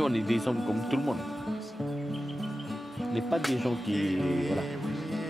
on est des hommes comme tout le monde. On n'est pas des gens qui. Voilà.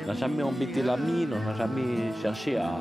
On n'a jamais embêté la mine, on n'a jamais cherché à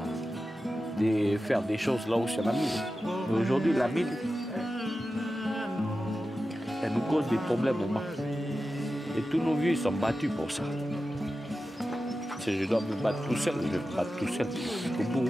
faire des choses là où c'est la mine. Mais aujourd'hui, la mine, elle nous cause des problèmes au marché. Et tous nos vieux, ils sont battus pour ça. Si je dois me battre tout seul, je vais me battre tout seul bout.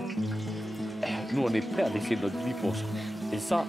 Nous, on est prêts à laisser notre vie pour ça. Et ça,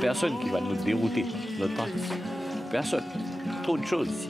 personne qui va nous dérouter, notre. Personne. Trop de choses ici.